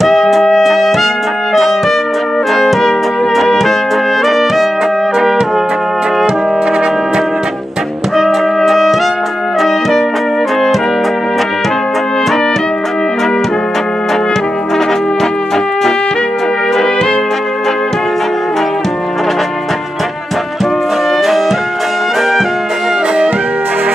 A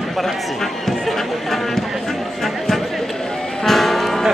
paparazzi.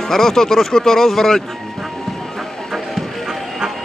Starosto, trošku to rozvrť.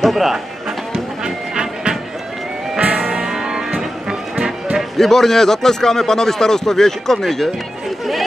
Dobrá. Výborně, zatleskáme panovi starostovi, je šikovný, že?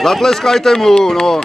Zatleskajte mu, no.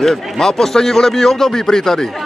Je, má poslední volební období prý tady.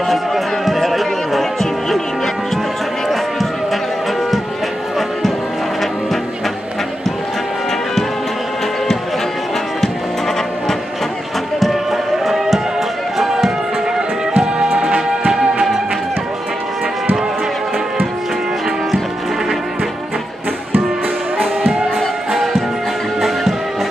Já jsem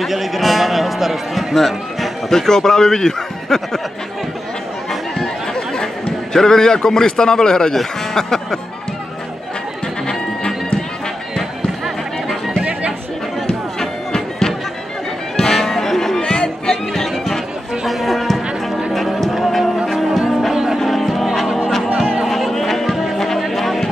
viděli grilovaného starostu? Ne, a teďka ho právě vidím. Červený jak komunista na Velehradě.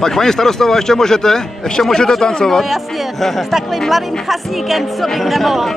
Tak paní starostová, ještě můžete? Ještě můžete tancovat? No jasně, s takovým mladým chasníkem, co bych nemohla.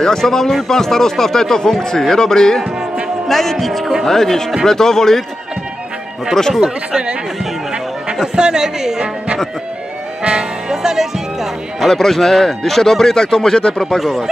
Jak se vám mluví pan starosta v této funkci? Je dobrý? Na jedničku. Na jedničku. Bude toho volit? No trošku. To se neví. To se neví. To se neříká. Ale proč ne? Když je dobrý, tak to můžete propagovat.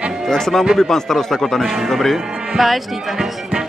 Tak jak se vám líbí pan starosta jako tanečník? Dobrý? Báječný taneční.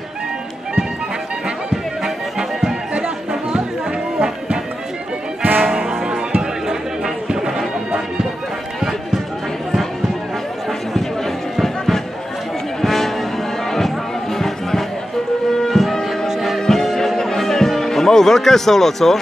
Má velké solo, co?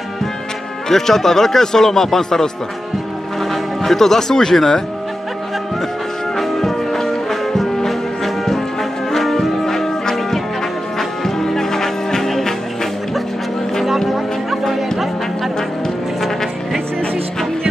Děvčata, velké solo má pan starosta. Ty to zaslouží, ne?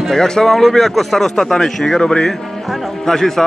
Tak jak se vám líbí jako starosta tanečník, je dobrý? Ano, Snaží se?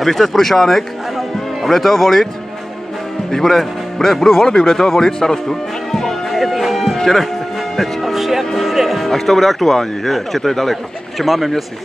A vy jste z Prušánek? ano. A budete ho volit? Když bude, bude, budou volby, budete ho volit starostu? Nevím. Ještě ne, Až jak bude. až to bude aktuální, že? Ještě to je daleko. Ještě máme měsíc.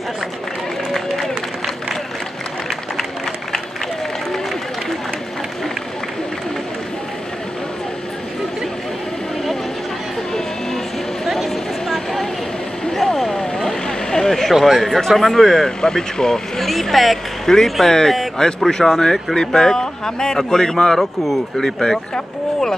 Šohaj. Jak se jmenuje, babičko? Lípek. Filipek. A je z Prušánek, Filipek? No, hamerník. A kolik má roku Filipek? Roka půl.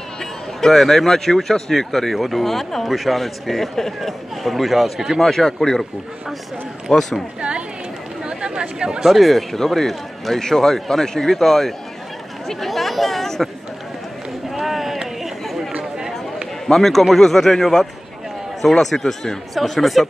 To je nejmladší účastník tady hodu Ano. Prušánecký, podlužácký. Ty máš jak kolik roku? Osm. Osm. máš kamoše. Tady je ještě, dobrý. Hej, šohaj, tanečník, vítaj. Díky, pápa. Maminko, můžu zveřejňovat? Souhlasíte s tím? Musíme se...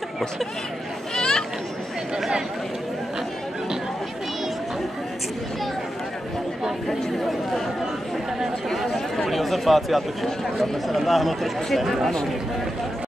Josefáci, já. Tam se natáhnu trošku. Ano.